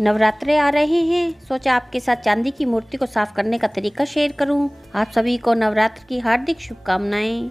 नवरात्रे आ रहे हैं। सोचा आपके साथ चांदी की मूर्ति को साफ़ करने का तरीका शेयर करूँ। आप सभी को नवरात्र की हार्दिक शुभकामनाएँ।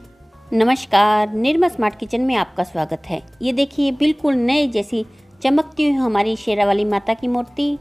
नमस्कार निर्मा स्मार्ट किचन में आपका स्वागत है। ये देखिए, बिल्कुल नए जैसी चमकती हुई हमारी शेरा वाली माता की मूर्ति।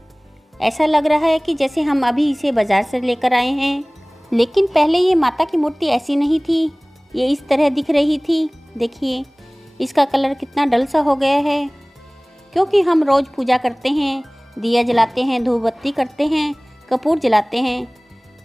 ऐसा लग रहा है कि जैसे हम अभी इसे बाज़ार से लेकर आए हैं। लेकिन पहले ये माता की मूर्ति ऐसी नहीं थी। ये इस तरह दिख रही थी। देखिए, इसका कलर कितना डल सा हो गया है। क्योंकि हम रोज़ पूजा करते हैं दिया जलाते हैं धूप बत्ती करते हैं, कपूर जलाते हैं,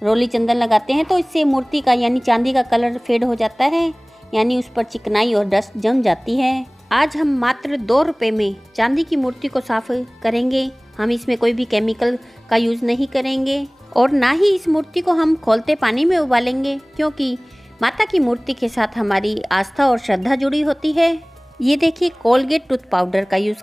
रोली चंदन लगाते हैं तो इससे मूर्ति का यानी चांदी का कलर फेड हो जाता है, यानी उस पर चिकनाई और डस्ट जम जाती है। आज हम मात्र दो रुपये में चांदी की मूर्ति को साफ़ करेंगे। हम इसमें कोई भी केमिकल का यूज़ नहीं करेंगे और ना ही इस मूर्ति को हम खोलते पानी में उबालेंगे, क्योंकि माता की मूर्ति के साथ हमारी आस्था और श्रद्धा जुड़ी होती है। ये देखिए कोलगेट टूथ पाउडर का यूज़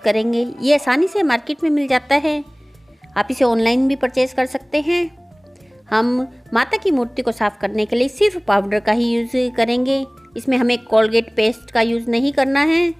करेंगे। ये आसानी से मार्केट में मिल जाता है। आप इसे ऑनलाइन भी परचेज कर सकते हैं। हम माता की मूर्ति को साफ़ करने के लिए सिर्फ़ पाउडर का ही यूज़ करेंगे। इसमें हमें कोलगेट पेस्ट का यूज़ नहीं करना है।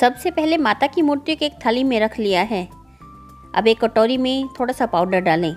सबसे पहले माता की मूर्ति को एक थाली में रख लिया है। अब एक कटोरी में थोड़ा सा पाउडर डालें।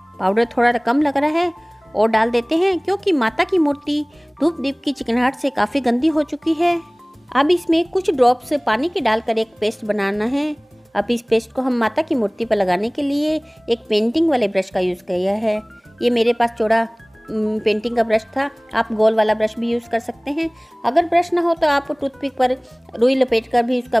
पाउडर थोड़ा कम लग रहा है और डाल देते हैं, क्योंकि माता की मूर्ति धूप दीप की चिकनाहट से काफ़ी गंदी हो चुकी है। अब इसमें कुछ ड्रॉप्स पानी के डालकर एक पेस्ट बनाना है। अब इस पेस्ट को हम माता की मूर्ति पर लगाने के लिए एक पेंटिंग वाले ब्रश का यूज़ किया है। ये मेरे पास चौड़ा पेंटिंग का ब्रश था। आप गोल वाला ब्रश भी यूज़ कर सकते हैं। अगर ब्रश ना हो तो आप टूथपिक पर रुई लपेट कर भी उसका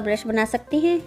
ब्रश बना सकते हैं।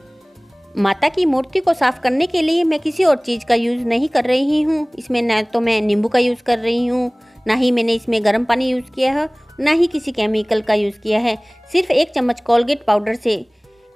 माता की मूर्ति को साफ़ करने के लिए मैं किसी और चीज़ का यूज़ नहीं कर रही हूँ। इसमें न तो मैं नींबू का यूज़ कर रही हूँ। ना ही मैंने इसमें गर्म पानी यूज़ किया है, ना ही किसी केमिकल का यूज़ किया है। सिर्फ़ एक चम्मच कोलगेट पाउडर से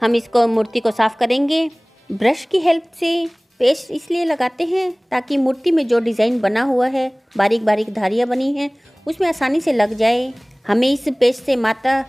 हम इसको मूर्ति को साफ़ करेंगे। ब्रश की हेल्प से पेस्ट इसलिए लगाते हैं ताकि मूर्ति में जो डिज़ाइन बना हुआ है बारीक बारीक धारियाँ बनी हैं, उसमें आसानी से लग जाए। हमें इस पेस्ट से माता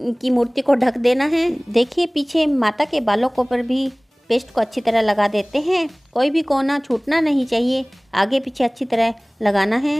की मूर्ति को ढक देना है। देखिए, पीछे माता के बालों को पर भी पेस्ट को अच्छी तरह लगा देते हैं। कोई भी कोना छूटना नहीं चाहिए। आगे पीछे अच्छी तरह लगाना है।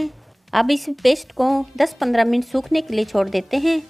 अब इस पेस्ट को 10-15 मिनट सूखने के लिए छोड़ देते हैं।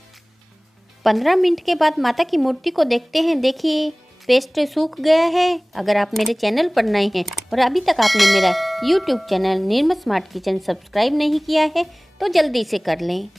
15 मिनट के बाद माता की मूर्ति को देखते हैं। देखिए, पेस्ट सूख गया है। अगर आप मेरे चैनल पर नए हैं और अभी तक आपने मेरा YouTube channel Nirmal smart kitchen subscribe नहीं किया है तो जल्दी से कर लें।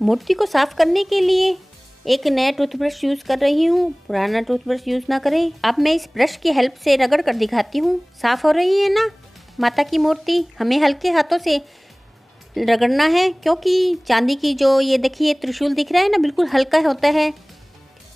मूर्ति को साफ़ करने के लिए एक नया टूथब्रश यूज़ कर रही हूँ। पुराना टूथब्रश यूज़ ना करें। अब मैं इस ब्रश की हेल्प से रगड़ कर दिखाती हूँ। साफ़ हो रही है ना, माता की मूर्ति? हमें हल्के हाथों से रगड़ना है, क्योंकि चांदी की जो ये देखिए त्रिशूल दिख रहा है ना, बिल्कुल हल्का होता है।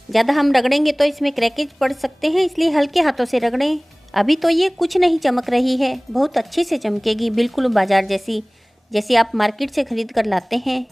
ज़्यादा हम रगड़ेंगे तो इसमें क्रैकेज पड़ सकते हैं, इसलिए हल्के हाथों से रगड़ें। अभी तो ये कुछ नहीं चमक रही है, बहुत अच्छे से चमकेगी, बिल्कुल बाज़ार जैसी, जैसे आप मार्केट से ख़रीद कर लाते हैं।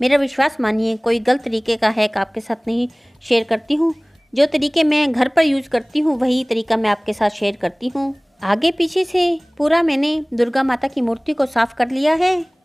मेरा विश्वास मानिए, कोई गलत तरीके का हैक आपके साथ नहीं शेयर करती हूँ। जो तरीके मैं घर पर यूज़ करती हूँ, वही तरीका मैं आपके साथ शेयर करती हूँ। आगे पीछे से पूरा मैंने दुर्गा माता की मूर्ति को साफ़ कर लिया है।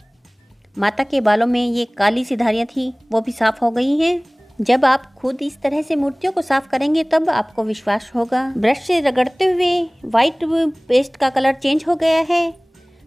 माता के बालों में ये काली सी धारियाँ थी, वो भी साफ़ हो गई हैं। जब आप खुद इस तरह से मूर्तियों को साफ़ करेंगे, तब आपको विश्वास होगा। ब्रश से रगड़ते हुए वाइट पेस्ट का कलर चेंज हो गया है,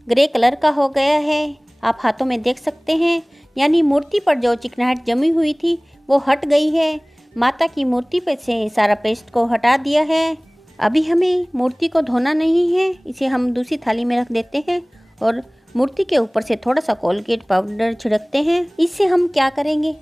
ग्रे कलर का हो गया है। आप हाथों में देख सकते हैं, यानी मूर्ति पर जो चिकनाहट जमी हुई थी, वो हट गई है। माता की मूर्ति पर से सारा पेस्ट को हटा दिया है। अभी हमें मूर्ति को धोना नहीं है, इसे हम दूसरी थाली में रख देते हैं और मूर्ति के ऊपर से थोड़ा सा कोलगेट पाउडर छिड़कते हैं। इससे हम क्या करेंगे?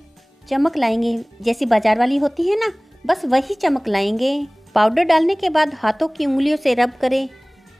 चमक लाएँगे, जैसी बाज़ार वाली होती है ना? बस वही चमक लाएँगे। पाउडर डालने के बाद हाथों की उंगलियों से रब करें।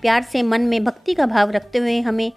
प्यार से मन में भक्ति का भाव रखते हुए हमें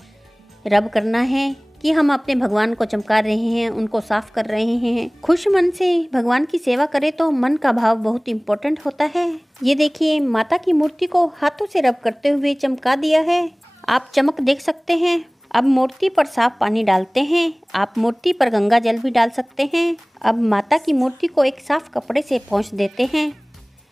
रब करना है कि हम अपने भगवान को चमका रहे हैं, उनको साफ़ कर रहे हैं। खुश मन से भगवान की सेवा करें तो मन का भाव बहुत इम्पोर्टेंट होता है। ये देखिए, माता की मूर्ति को हाथों से रब करते हुए चमका दिया है। आप चमक देख सकते हैं। अब मूर्ति पर साफ़ पानी डालते हैं। आप मूर्ति पर गंगा जल भी डाल सकते हैं। अब माता की मूर्ति को एक साफ़ कपड़े से पहुँच देते हैं।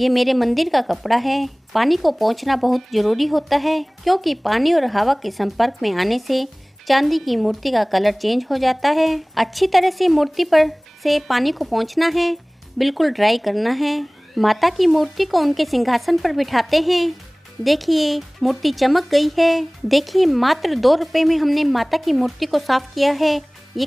ये मेरे मंदिर का कपड़ा है। पानी को पहुँचना बहुत ज़रूरी होता है, क्योंकि पानी और हवा के संपर्क में आने से चांदी की मूर्ति का कलर चेंज हो जाता है। अच्छी तरह से मूर्ति पर से पानी को पहुँचना है। बिल्कुल ड्राई करना है। माता की मूर्ति को उनके सिंहासन पर बिठाते हैं। देखिए, मूर्ति चमक गई है। देखिए, मात्र दो रुपए में हमने माता की मूर्ति को साफ़ किया है। ये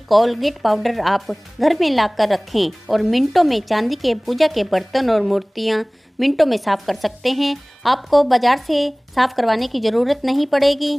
कोलगेट पाउडर आप घर में ला कर रखें और मिनटों में चांदी के, पूजा के बर्तन और मूर्तियाँ मिनटों में साफ़ कर सकते हैं। आपको बाज़ार से साफ़ करवाने की ज़रूरत नहीं पड़ेगी।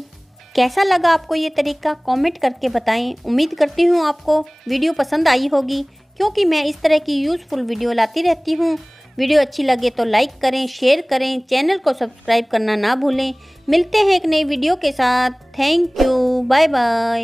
कैसा लगा आपको ये तरीका? कमेंट करके बताएँ। उम्मीद करती हूँ आपको वीडियो पसंद आई होगी, क्योंकि मैं इस तरह की यूज़फुल वीडियो लाती रहती हूँ। वीडियो अच्छी लगे तो लाइक करें, शेयर करें, चैनल को सब्सक्राइब करना ना भूलें। मिलते हैं एक नई वीडियो के साथ। Thank you, bye bye.